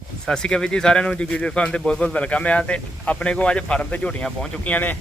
ਸਤਿ ਸ਼੍ਰੀ ਅਕਾਲ ਜੀ ਸਾਰਿਆਂ ਨੂੰ ਜਗੀਰ ਫਾਰਮ ਤੇ ਬਹੁਤ-ਬਹੁਤ ਵੈਲਕਮ ਹੈ ਤੇ ਆਪਣੇ ਕੋਲ ਅੱਜ ਫਾਰਮ ਤੇ ਝੋਟੀਆਂ ਪਹੁੰਚ ਚੁੱਕੀਆਂ ਨੇ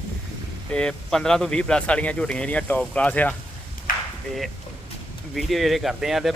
ਤੇ 15 ਤੋਂ 20 ਪਲੱਸ ਵਾਲੀਆਂ ਝੋਟੀਆਂ ਜਿਹੜੀਆਂ ਟੌਪ ਕਲਾਸ ਆ ਤੇ ਵੀਡੀਓ ਜਿਹੜੇ ਕਰਦੇ ਆ ਤੇ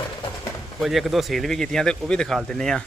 ਕੁਝ ਇੱਕ ਦੋ ਸੇਲ ਵੀ ਕੀਤੀਆਂ ਤੇ ਉਹ ਵੀ ਦਿਖਾ ਦਿੰਨੇ ਆ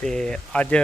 ਤੇ ਅੱਜ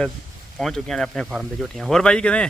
ਪਹੁੰਚ ਚੁੱਕੀਆਂ ਨੇ ਆਪਣੇ ਫਾਰਮ ਤੇ ਝੋਟੀਆਂ। ਹੋਰ ਬਾਈ ਕਿਵੇਂ?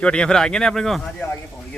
ਝੋਟੀਆਂ ਫਿਰ ਆ ਗਈਆਂ ਨੇ ਆਪਣੇ ਕੋਲ? ਹਾਂਜੀ ਆ ਗਏ ਪਹੁੰਚ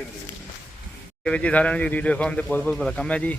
ਤੇ ਵੀਰ ਜੀ। ਸਾਰਿਆਂ ਨੂੰ ਜਗੀਰ ਫਾਰਮ ਤੇ ਬਹੁਤ-ਬਹੁਤ ਵੈਲਕਮ ਹੈ ਜੀ।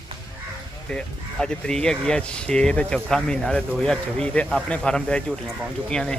ਤੇ ਅੱਜ ਤਰੀਕ ਹੈਗੀ ਆ 6 ਤੇ ਚੌਥਾ ਮਹੀਨਾ ਤੇ 2024 ਤੇ ਆਪਣੇ ਫਾਰਮ ਤੇ ਅੱਜ ਪਹੁੰਚ ਚੁੱਕੀਆਂ ਨੇ।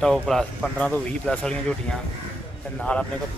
ਟੌਪ ਪਲੱਸ 15 ਤੋਂ 20 ਪਲੱਸ ਵਾਲੀਆਂ ਝੋਟੀਆਂ। ਤੇ ਨਾਲ ਆਪਣੇ ਕੋਲ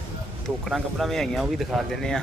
ਟੋਕਰਾਂ ਕੱਪੜਾ ਵੀ ਹੈਗੀਆਂ, ਉਹ ਵੀ ਦਿਖਾ ਦਿੰਨੇ ਆ।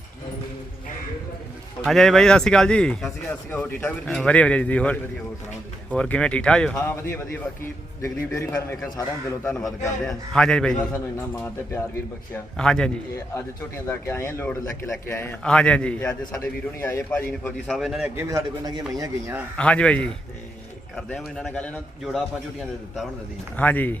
ਹਾਂਜੀ ਹਾਂਜੀ ਬਾਈ ਸਤਿ ਸ਼੍ਰੀ ਅਕਾਲ ਜੀ। ਸਤਿ ਸ਼੍ਰੀ ਅਕਾਲ ਸਤਿ ਸ਼੍ਰੀ ਅਕਾਲ ਹੋਰ ਠੀਕ ਠਾਕ ਵੀਰ ਜੀ? ਵਧੀਆ ਵਧੀਆ ਜੀ ਹੋਰ ਵਧੀਆ ਹੋਰ ਸੁਣਾਓ ਤੁਸੀਂ? ਹੋਰ ਕਿਵੇਂ ਠੀਕ ਠਾਕ ਜੋ? ਹਾਂ ਵਧੀਆ ਵਧੀਆ ਬਾਕੀ ਜਗਦੀਪ ਡੇਰੀ ਫਾਰਮ ਵੇਖਣ ਸਾਰਿਆਂ ਨੂੰ ਦਿਲੋਂ ਧੰਨਵਾਦ ਕਰਦੇ ਹਾਂ। ਹਾਂਜੀ ਹਾਂਜੀ ਬਾਈ ਉਹਨਾਂ ਜੀ ਸਾਨੂੰ ਇੰਨਾ ਮਾਣ ਤੇ ਪਿਆਰ ਵੀਰ ਬਖਸ਼ਿਆ। ਹਾਂਜੀ ਹਾਂਜੀ ਤੇ ਅੱਜ ਝੋਟੀਆਂ ਦਾ ਕੇ ਆਏ ਆ ਲੋਡ ਲੈ ਕੇ ਲੈ ਕੇ ਆਏ ਆ ਹਾਂਜੀ ਹਾਂਜੀ ਤੇ ਅੱਜ ਸਾਡੇ ਵੀਰੋ ਨਹੀਂ ਆਏ ਭਾਜੀ ਨੇ ਫੌਜੀ ਸਾਹਿਬ ਇਹਨਾਂ ਨੇ ਅੱਗੇ ਵੀ ਸਾਡੇ ਕੋਲ ਇਹਨਾਂ ਦੀਆਂ ਮਈਆਂ ਗਈਆਂ। ਹਾਂਜੀ ਬਾਈ ਜੀ। ਤੇ ਕਰਦੇ ਆ ਇਹਨਾਂ ਨਾਲ ਗੱਲ ਇਹਨਾਂ ਜੋੜਾ ਆਪਾਂ ਝੋਟੀਆਂ ਦੇ ਦਿੱਤਾ ਹੁਣ ਦਦੀ ਹਾਂਜੀ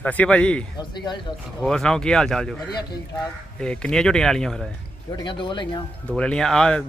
ਸਤਿ ਸ਼੍ਰੀ ਅਕਾਲ ਜੀ। ਸਤਿ ਸ਼੍ਰੀ ਅਕਾਲ ਜੀ, ਸਤਿ ਸ਼੍ਰੀ ਅਕਾਲ। ਹੋਰ ਸੁਣਾਓ ਕੀ ਹਾਲ ਚਾਲ ਜੋ? ਵਧੀਆ ਠੀਕ ਠਾਕ। ਤੇ ਕਿੰਨੀਆਂ ਝੋਟੀਆਂ ਵਾਲੀਆਂ ਫਿਰ ਛੋਟੀਆਂ ਦੋ ਲਈਆਂ। ਦੋ ਲੈ ਲੀਆਂ ਆ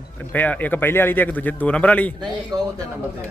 ਇੱਕ ਪਹਿਲੇ ਵਾਲੀ ਤੇ ਇੱਕ ਦੂਜੇ ਦੋ ਨੰਬਰ ਵਾਲੀ? ਨਹੀਂ ਇੱਕ ਉਹ ਤੇ ਨੰਬਰ ਤੇ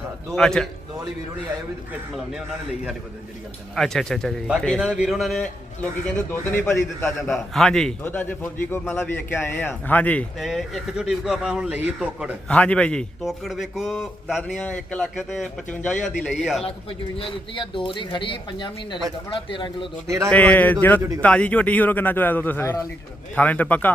ਹਾਂ, ਦੋ ਅੱਛਾ। ਦੋ ਵਾਲੀ ਵੀਰੋ ਨਹੀਂ ਆਏ ਉਹ ਵੀ ਮਿਲਾਉਂਦੇ ਆ, ਉਹਨਾਂ ਨੇ ਲਈ ਸਾਡੇ ਕੋਲ ਜਿਹੜੀ ਗੱਲ ਕਰਨਾ। ਅੱਛਾ ਅੱਛਾ ਅੱਛਾ ਜੀ ਬਾਕੀ ਇਹਨਾਂ ਦੇ ਵੀਰੋ ਉਹਨਾਂ ਨੇ ਲੋਕੀ ਕਹਿੰਦੇ ਦੁੱਧ ਨਹੀਂ ਭਾਜੀ ਦਿੱਤਾ ਜਾਂਦਾ। ਹਾਂਜੀ। ਦੁੱਧ ਅੱਜ ਫੌਜੀ ਕੋ ਮਤਲਬ ਵੇਖ ਕੇ ਆਏ ਆ। ਹਾਂਜੀ। ਤੇ ਇੱਕ ਝੋਟੀ ਕੋ ਆਪਾਂ ਹੁਣ ਲਈ ਤੋਕੜ। ਹਾਂਜੀ ਬਾਈ ਜੀ। ਤੋਕੜ ਵੇਖੋ ਦਾਦਨੀਆਂ 1 ਲੱਖ ਤੇ 55000 ਦੀ ਲਈ ਆ। ਲੱਖ 55 ਦਿੱਤੀ ਆ ਦੋ ਦੀ ਖੜੀ 5 ਮਹੀਨੇ ਦੀ ਕੱਪੜਾ 13 ਕਿਲੋ ਦੁੱਧ। 13 ਤੇ ਕਿਲੋ ਦੀ ਝੋਟੀ ਜਦੋਂ ਤਾਜੀ ਝੋਟੀ ਸੀ ਕਿੰਨਾ ਚੋਇਆ ਦੁੱਧ 18 ਸਰੇ ਲੀਟਰ। 18 ਲੀਟਰ ਪੱਕਾ?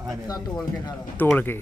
ਹਾਂਜੀ। ਤਾਂ ਤੋਲ ਕੇ ਖਾਣਾ ਤੋਲ ਕੇ।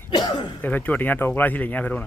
ਤੇ ਫਿਰ ਝੋਟੀਆਂ ਟੌਪ ਕਲਾਸ ਹੀ ਲਈਆਂ ਫਿਰ ਹੁਣ।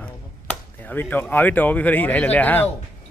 ਤੇ ਆ ਵੀ ਟੌਪ ਆ ਵੀ ਟੌਪ ਵੀ ਫਿਰ ਹੀਰਾ ਹੀ ਲੈ ਲਿਆ ਹੈ?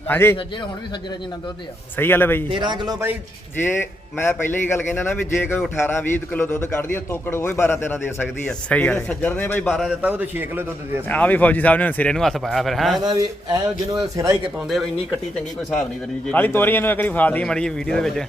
ਹਾਂਜੀ। ਸੱਜੇ ਹੁਣ ਵੀ ਸੱਜਰੇ ਜਿੰਨਾ ਦੁੱਧ ਆ। ਸਹੀ ਗੱਲ ਹੈ ਬਾਈ। ਜੀ 13 ਕਿਲੋ ਬਾਈ ਜੇ ਮੈਂ ਪਹਿਲੇ ਹੀ ਗੱਲ ਕਹਿੰਦਾ ਨਾ ਵੀ ਜੇ ਕੋਈ 18 20 ਕਿਲੋ ਦੁੱਧ ਕੱਢਦੀ ਆ ਤੋਕੜ ਉਹ ਹੀ 12 13 ਦੇ ਸਕਦੀ ਆ। ਸਹੀ ਗੱਲ ਹੈ। ਸੱਜਰ ਨੇ ਬਾਈ 12 ਦਿੱਤਾ ਉਹ ਤੇ 6 ਕਿਲੋ ਦੁੱਧ ਦੇ ਸਕਦੀ ਆ ਵੀ ਫੌਜੀ ਸਾਹਿਬ ਨੇ ਸਿਰੇ ਨੂੰ ਹੱਥ ਪਾਇਆ ਫਿਰ ਹੈ? ਨਾ ਵੀ ਐ ਜਿਹਨੂੰ ਸਿਰਾ ਹੀ ਕੇ ਪਾਉਂਦੇ ਆ, ਇੰਨੀ ਕੱਟੀ ਚੰਗੀ ਕੋਈ ਹਿਸਾਬ ਨਹੀਂ ਤੇਰੀ ਕਾਲੀ ਤੋਰੀ ਇਹਨੂੰ ਇੱਕ ਵਾਰੀ ਫਾਲ ਦੀ ਮੜੀ ਵੀਡੀਓ ਦੇ ਵਿੱਚ।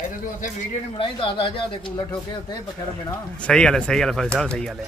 ਇਹ ਤੁਸੀਂ ਉੱਥੇ ਵੀਡੀਓ ਨਹੀਂ ਬਣਾਈ 10000 ਦੇ ਕੂਲਰ ਠੋਕੇ ਉੱਤੇ ਪੱਖੇ ਬਿਨਾ। ਸਹੀ ਗੱਲ ਹੈ ਸਹੀ ਗੱਲ ਹੈ ਸਾਹਿਬ ਸਹੀ ਗੱਲ ਹੈ।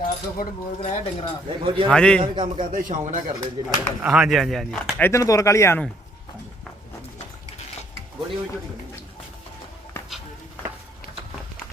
400 ਫੁੱਟ ਬੋਰ ਕਰਾਇਆ ਡੰਗਰਾਂ ਦਾ। ਦੇਖੋ ਜੀ ਹਾਂਜੀ। ਵੀ ਕੰਮ ਕਰਦੇ ਸ਼ੌਂਕ ਨਾਲ ਕਰਦੇ ਜਿਹੜੀ ਗੱਲ। ਕਰਦੇ। ਹਾਂਜੀ ਹਾਂਜੀ ਹਾਂਜੀ। ਇਧਰ ਨੂੰ ਤੋਰ ਕਾਲੀ ਆ ਨੂੰ। ਗੋਲੀ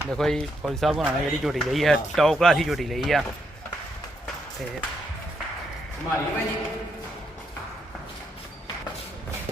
ਦੇਖੋ ਜੀ ਫੌਜੀ ਸਾਹਿਬ ਹੋਣਾ ਨੇ ਜਿਹੜੀ ਝੋਟੀ ਲਈ ਹੈ ਟੌਪ ਕਲਾਸ ਦੀ ਝੋਟੀ ਲਈ ਆ। ਤੇ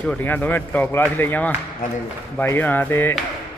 ਝੋਟੀਆਂ ਦੋਵੇਂ ਟੌਪ ਕਲਾਸ ਹੀ ਲਈਆਂ ਵਾ। ਹਾਂਜੀ। ਬਾਈ ਹੋਣਾ ਤੇ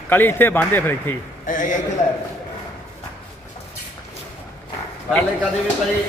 ਕਾਲੀ ਇੱਥੇ ਬੰਦੇ ਫਿਰ ਇੱਥੇ ਹੀ। ਲੈ ਪਹਿਲੇ ਕਦੇ ਵੀ ਭਾਈ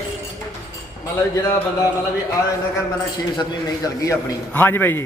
ਮਤਲਬ ਜਿਹੜਾ ਬੰਦਾ ਮਤਲਬ ਵੀ ਆ ਇਹਨਾਂ ਕਰ ਮਤਲਬ 6 7ਵੀਂ ਨਹੀਂ ਚੱਲ ਗਈ ਆਪਣੀ। ਹਾਂਜੀ ਬਾਈ ਜੀ।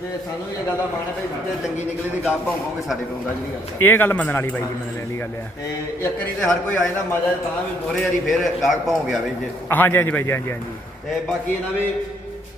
ਤੇ ਸਾਨੂੰ ਇਹ ਗੱਲ ਦਾ ਮਾਣ ਹੈ ਭਾਈ ਜਿੱਤੇ ਚੰਗੀ ਨਿਕਲੀ ਦੀ ਗਾਹ ਭਾਉਂਗੇ ਸਾਡੇ ਕੋਲ ਹੁੰਦਾ ਜਿਹੜੀ ਗੱਲ ਇਹ ਗੱਲ ਮੰਨਣ ਵਾਲੀ ਬਾਈ ਜੀ ਮੰਨਣ ਵਾਲੀ ਗੱਲ ਆ। ਤੇ ਇੱਕ ਵਾਰੀ ਤੇ ਹਰ ਕੋਈ ਆਏ ਨਾ ਮਜ਼ਾ ਤਾਂ ਵੀ ਦੋਰੇ ਵਾਰੀ ਫੇਰ ਗਾਹਕ ਭਾਉ ਗਿਆ ਵੀ ਜੇ। ਹਾਂਜੀ ਹਾਂਜੀ ਬਾਈ ਜੀ ਹਾਂਜੀ ਹਾਂਜੀ। ਤੇ ਬਾਕੀ ਇਹਨਾਂ ਵੀ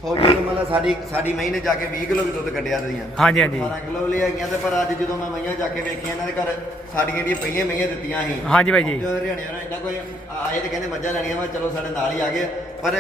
ਫੌਜੀ ਨੂੰ ਮਤਲਬ ਸਾਡੀ ਸਾਡੀ ਮਹੀਂ ਨੇ ਜਾ ਕੇ 20 ਕਿਲੋ ਵੀ ਦੁੱਧ ਕੱਢਿਆ ਦੀਆਂ ਹਾਂਜੀ ਹਾਂਜੀ। 18 ਕਿਲੋ ਲਈ ਹੈਗੀਆਂ ਤੇ ਪਰ ਅੱਜ ਜਦੋਂ ਮੈਂ ਮਈਆਂ ਜਾ ਕੇ ਵੇਖੀਆਂ ਇਹਨਾਂ ਦੇ ਘਰ ਸਾਡੀਆਂ ਜਿਹੜੀਆਂ ਪਹਿਲੀਆਂ ਮਈਆਂ ਦਿੱਤੀਆਂ ਸੀ। ਹਾਂਜੀ ਬਾਈ ਜੀ। ਜੋ ਹਰਿਆਣੇ ਵਾਲਾ ਇੰਨਾ ਕੋਈ ਆਏ ਤੇ ਕਹਿੰਦੇ ਮੱਝਾਂ ਲੈਣੀਆਂ ਵਾ ਚਲੋ ਸਾਡੇ ਨਾਲ ਹੀ ਆ ਗਏ। ਪਰ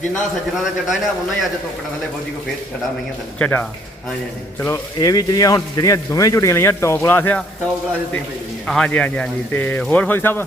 ਜਿੰਨਾ ਸੱਜਣਾ ਦਾ ਚੱਡਾ ਹੈ ਨਾ ਉਹਨਾਂ ਹੀ ਅੱਜ ਤੋਕੜਾ ਥੱਲੇ ਫੌਜੀ ਕੋ ਫੇਰ ਚੱਡਾ ਮਈਆਂ ਥੱਲੇ। ਚੱਡਾ ਹਾਂਜੀ ਹਾਂਜੀ। ਚਲੋ ਇਹ ਵੀ ਜਿਹੜੀਆਂ ਹੁਣ ਜਿਹੜੀਆਂ ਦੋਵੇਂ ਝੋਟੀਆਂ ਲਈਆਂ ਟੌਪ ਕਲਾਸ ਆ। ਸੌ ਗਲਾਸ ਤੇ ਹਾਂਜੀ ਹਾਂਜੀ ਹਾਂਜੀ। ਤੇ ਹੋਰ ਫੌਜੀ ਸਾਹਿਬ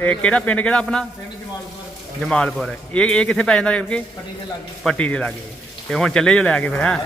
ਇਹ ਕਿਹੜਾ ਪਿੰਡ ਕਿਹੜਾ ਆਪਣਾ? ਪਿੰਡ ਜਮਾਲਪੁਰ। ਜਮਾਲਪੁਰ ਇਹ ਇਹ ਕਿੱਥੇ ਪੈ ਜਾਂਦਾ ਕਰਕੇ ਪੱਟੀ ਦੇ ਲਾਗੇ। ਪੱਟੀ ਦੇ ਲਾਗੇ। ਤੇ ਹੁਣ ਚੱਲੇ ਜੋ ਲੈ ਕੇ ਫਿਰ ਹੈ?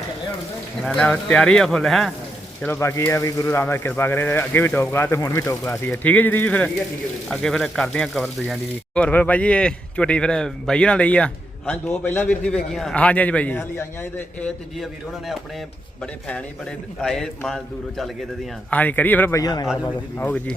ਨਾ ਨਾ ਤਿਆਰੀ ਆ ਫੁੱਲ ਹੈ? ਚਲੋ ਬਾਕੀ ਇਹ ਆ ਵੀ ਗੁਰੂ ਰਾਮਦਾਸ ਕਿਰਪਾ ਕਰੇ ਅੱਗੇ ਵੀ ਟੌਪ ਕਲਾਸ ਤੇ ਹੁਣ ਵੀ ਟੌਪ ਹੀ ਹੈ ਠੀਕ ਹੈ ਜੀ ਦੀਦੀ ਫਿਰ? ਹੈ ਹੈ। ਅੱਗੇ ਫਿਰ ਕਰਦੇ ਆ ਕਵਰ ਦੂਜਿਆਂ ਦੀ ਹੋਰ ਫਿਰ ਬਾਈ ਜੀ ਇਹ ਝੋਟੀ ਫਿਰ ਬਾਈ ਨਾਲ ਲਈ ਆ? ਹਾਂ ਦੋ ਪਹਿਲਾਂ ਵੀਰ ਜੀ ਵੇਖੀਆਂ। ਹਾਂਜੀ ਹਾਂਜੀ ਬਾਈ ਜੀ। ਹਾਲੀ ਆਈਆਂ ਇਹ ਤੇ ਇਹ ਤੀਜੀ ਵੀਰ ਉਹਨਾਂ ਨੇ ਆਪਣੇ ਬੜੇ ਫੈਨ ਹੀ ਬੜੇ ਆਏ ਮਾਂ ਦੂਰੋਂ ਚੱਲ ਕੇ ਦੀਆਂ। ਹਾਂਜੀ ਕਰੀਏ ਫਿਰ ਬਾਈ ਨਾਲ। ਜੀ, ਜੀ। ਆਓਗੇ ਜੀ।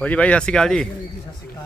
ਹੋ ਜੀ ਬਾਈ ਸਤਿ ਸ਼੍ਰੀ ਅਕਾਲ ਜੀ।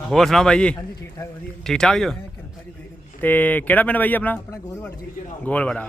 ਹੋਰ ਸੁਣਾਓ ਬਾਈ ਜੀ? ਹਾਂਜੀ ਠੀਕ ਠਾਕ ਵਧੀਆ ਠੀਕ ਠਾਕ ਜੋ ਤੇ ਕਿਹੜਾ ਪਿੰਡ ਬਾਈ ਆਪਣਾ? ਆਪਣਾ ਗੋਲਵੜ ਜੀ। ਗੋਲਵੜਾ।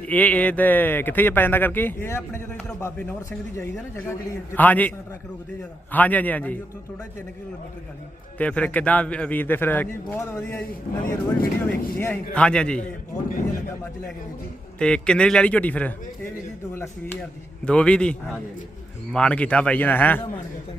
ਇਹ ਇਹ ਤੇ ਕਿੱਥੇ ਪੈ ਜਾਂਦਾ ਕਰਕੇ? ਇਹ ਆਪਣੇ ਜਦੋਂ ਇਧਰੋਂ ਬਾਬੇ ਨੌਰ ਸਿੰਘ ਦੀ ਜਾਈਦਾ ਨਾ ਜਗ੍ਹਾ ਜਿਹੜੀ ਹਾਂਜੀ। ਬੱਸਾਂ, ਟਰੱਕ ਰੁਕਦੇ ਜ਼ਿਆਦਾ। ਹਾਂਜੀ ਹਾਂਜੀ ਹਾਂਜੀ। ਉੱਥੋਂ ਥੋੜਾ 3 ਕਿਲੋਮੀਟਰ ਗਾਲੀ ਤੇ ਫਿਰ ਕਿਦਾਂ ਵੀਰ ਦੇ ਫਿਰ ਹਾਂਜੀ ਬਹੁਤ ਵਧੀਆ ਜੀ। ਇਹਨਾਂ ਦੀ ਰੋਜ਼ ਵੀਡੀਓ ਵੇਖੀ ਦੀਆਂ ਅਸੀਂ। ਹਾਂਜੀ ਹਾਂਜੀ। ਬਹੁਤ ਵਧੀਆ ਲੱਗਾ ਮੱਝ ਲੈ ਕੇ ਵੀਰ ਜੀ। ਤੇ ਕਿੰਨੇ ਦੀ ਲੈ ਲਈ ਝੋਟੀ ਫਿਰ? ਇਹ ਵੀ ਜੀ 2 ਲੱਖ ਵੀਹ ਹਜ਼ਾਰ ਦੀ। 220 ਦੀ? ਹਾਂਜੀ ਮਾਨ ਕੀਤਾ ਬਾਈ ਜਣਾ ਹੈ?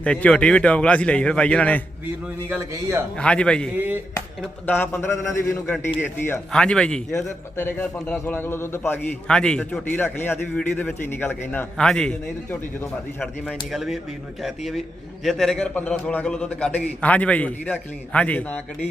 ਤੇ ਝੋਟੀ ਵੀ ਟੌਪ ਕਲਾਸ ਹੀ ਲਈ ਫਿਰ ਬਾਈ ਜਣਾ ਨੇ। ਵੀਰ ਨੂੰ ਇੰਨੀ ਗੱਲ ਕਹੀ ਆ। ਹਾਂਜੀ ਬਾਈ ਜੀ। ਇਹ ਇਹਨੂੰ 10 15 ਦਿਨਾਂ ਦੀ ਵੀਰ ਨੂੰ ਗਾਰੰਟੀ ਦੇਤੀ ਆ। ਹਾਂਜੀ ਬਾਈ ਜੀ। ਜੇ ਤੇ ਤੇਰੇ ਘਰ 15 16 ਕਿਲੋ ਦੁੱਧ ਪਾ ਗਈ ਹਾਂਜੀ। ਤੇ ਝੋਟੀ ਰੱਖ ਲਈ ਅੱਜ ਵੀ ਵੀਡੀਓ ਦੇ ਵਿੱਚ ਇੰਨੀ ਗੱਲ ਕਹਿਣਾ ਹਾਂਜੀ। ਜੇ ਨਹੀਂ ਤੇ ਝੋਟੀ ਜਦੋਂ ਮਰਜ਼ੀ ਛੱਡ ਜੀ ਮੈਂ ਇੰਨੀ ਗੱਲ ਵੀ ਵੀਰ ਨੂੰ ਕਹਿਤੀ ਹੈ ਵੀ ਜੇ ਤੇਰੇ ਘਰ 15 16 ਕਿਲੋ ਦੁੱਧ ਕੱਢ ਗਈ ਹਾਂਜੀ ਬਾਈ ਝੋਟੀ ਜੀ ਰੱਖ ਲਈ ਹਾਂਜੀ। ਜੇ ਨਾ ਕੱਢੀ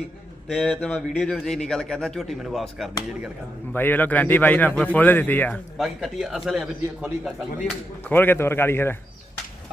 ਤੇ ਤੇ ਮੈਂ ਵੀਡੀਓ ਦੇ ਵਿੱਚ ਇੰਨੀ ਗੱਲ ਕਹਿੰਦਾ ਝੋਟੀ ਮੈਨੂੰ ਵਾਪਸ ਕਰ ਦੇ ਜਿਹੜੀ ਗੱਲ ਕਰਦੀ ਬਾਈ ਵੇਲੋ ਗਰੰਟੀ ਬਾਈ ਨੇ ਫੁੱਲ ਦਿੱਤੀ ਆ। ਬਾਕੀ ਕੱਟੀ ਅਸਲ ਹੈ ਵੀਰ ਜੀ ਖੋਲੀ ਕਾਲੀ ਖੋਲ ਕੇ ਤੋਰ ਕਾਲੀ ਫਿਰ।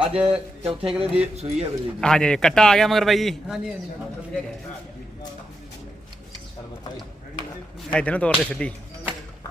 ਅੱਜ ਚੌਥੇ ਕਿਲੇ ਦੀ ਸੂਈ ਹੈ ਵੀਰ ਜੀ। ਹਾਂਜੀ ਕੱਟਾ ਆ ਗਿਆ ਮਗਰ ਬਾਈ ਜੀ। ਹਾਂਜੀ ਹਾਂਜੀ। ਇਧਰ ਨੂੰ ਤੋਰ ਤੇ ਸਿੱਧੀ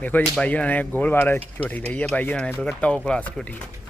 ਦੇਖੋ ਜੀ ਬਾਈ ਉਹਨਾਂ ਨੇ ਗੋਲਵਾੜ ਝੋਟੀ ਲਈ ਹੈ ਬਾਈ ਉਹਨਾਂ ਨੇ ਬਿਲਕੁਲ ਟੌਪ ਕਲਾਸ ਝੋਟੀ ਹੈ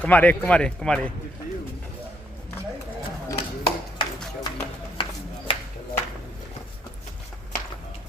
ਕੁਮਾਰੇ ਕੁਮਾਰੇ ਕੁਮਾਰੇ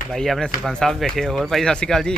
ਭਾਈ ਆਪਣੇ ਸਰਪੰਚ ਸਾਹਿਬ ਬੈਠੇ ਹੋਰ ਭਾਈ ਸਤਿ ਸ਼੍ਰੀ ਅਕਾਲ ਜੀ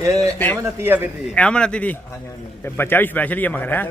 ਨਹੀਂ ਇਹ ਆ ਵੀਰ ਜੀ। ਐਮਨਤੀ ਦੀ? ਹਾਂਜੀ ਹਾਂਜੀ ਤੇ ਬੱਚਾ ਵੀ ਸਪੈਸ਼ਲ ਹੀ ਹੈ ਮਗਰ ਹੈ?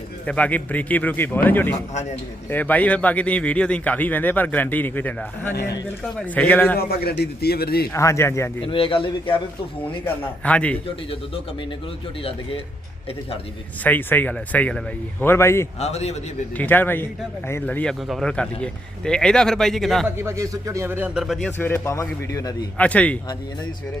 ਤੇ ਬਾਕੀ ਬਰੀਕੀ ਬਰੂਕੀ ਬਹੁਤ ਹੈ ਝੋਟੀ ਹਾਂਜੀ ਹਾਂਜੀ ਵੀਰ ਜੀ। ਤੇ ਬਾਈ ਫਿਰ ਬਾਕੀ ਤੁਸੀਂ ਵੀਡੀਓ ਤੁਸੀਂ ਕਾਫੀ ਵੇਂਦੇ ਪਰ ਗਾਰੰਟੀ ਨਹੀਂ ਕੋਈ ਦਿੰਦਾ। ਹਾਂਜੀ ਹਾਂਜੀ ਬਿਲਕੁਲ ਭਾਜੀ। ਸਹੀ ਗੱਲ ਹੈ ਆਪਾਂ ਗਾਰੰਟੀ ਦਿੱਤੀ ਹੈ ਵੀਰ ਜੀ। ਹਾਂਜੀ ਹਾਂਜੀ ਹਾਂਜੀ। ਇਹਨੂੰ ਇਹ ਗੱਲ ਵੀ ਕਿਹਾ ਵੀ ਤੂੰ ਫੋਨ ਹੀ ਕਰਨਾ। ਹਾਂਜੀ। ਤੇ ਝੋਟੀ ਜਦੋਂ ਦੁੱਧੋਂ ਕਮੀ ਨਿਕਲੂ ਝੋਟੀ ਲੱਦ ਕੇ ਇੱਥੇ ਛੱਡ ਦੀ ਵੀਰ ਜੀ। ਸਹੀ ਸਹੀ ਗੱਲ ਹੈ ਸਹੀ ਗੱਲ ਹੈ ਬਾਈ ਜੀ। ਹੋਰ ਬਾਈ ਜੀ? ਹਾਂ ਵਧੀਆ ਵਧੀਆ ਵੀਰ ਜੀ। ਠੀਕ ਠਾਕ ਬਾਈ ਜੀ? ਅਸੀਂ ਲਲੀ ਅੱਗੋਂ ਕਵਰ ਕਰ ਲਈਏ। ਤੇ ਇਹਦਾ ਫਿਰ ਬਾਈ ਜੀ ਕਿਦਾਂ? ਬਾਕੀ ਬਾਕੀ ਇਸ ਝੋਟੀਆਂ ਵੀਰੇ ਅੰਦਰ ਵੱਜੀਆਂ ਸਵੇਰੇ ਪਾਵਾਂਗੇ ਵੀਡੀਓ ਇਹਨਾਂ ਦੀ। ਅੱਛਾ ਜੀ। ਹਾਂਜੀ ਇਹਨਾਂ ਦੀ ਸਵੇਰੇ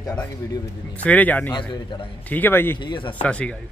ਚਾੜਾਂਗੇ ਵੀਡੀਓ ਵੀਰ ਜੀ। ਸਵੇਰੇ ਜਾਣੀ ਹੈ ਸਵੇਰੇ ਚਾੜਾਂਗੇ ਠੀਕ ਹੈ ਬਾਈ ਜੀ। ਠੀਕ ਹੈ, ਸਤਿ ਸਤਿ ਸ਼੍ਰੀ ਅਕਾਲ ਜੀ।